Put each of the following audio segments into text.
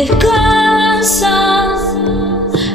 Descansa,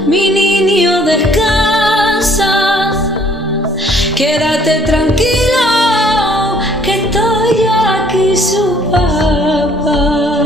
mi niño, descansa. Quédate tranquilo, que estoy aquí su papá.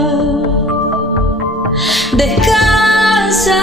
Descansa,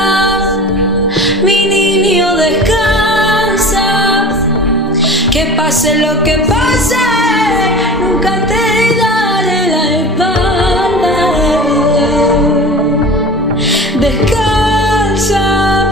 mi niño, descansa. Que pase lo que pase. Descansa,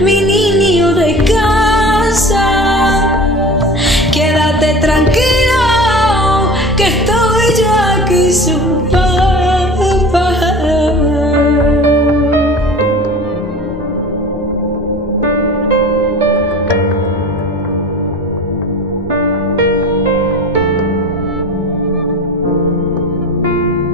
mi niño, descansa. Quédate tranquilo, que estoy yo aquí solo.